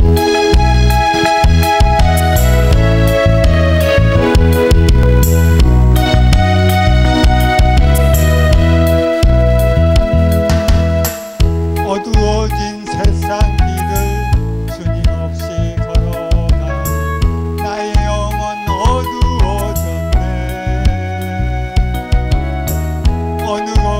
네.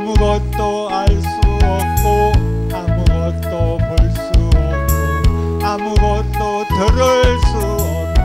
아무것도 알 수 없고 아무것도 볼 수 없고 아무것도 들을 수 없네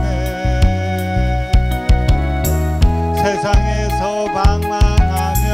세상에서 방황하며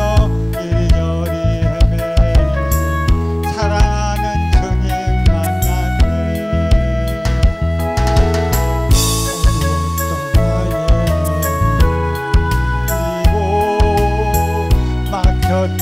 이리저리 헤매니 사랑하는 주님 만났네 어두웠던 나의 이곳 막혔던